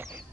fantastic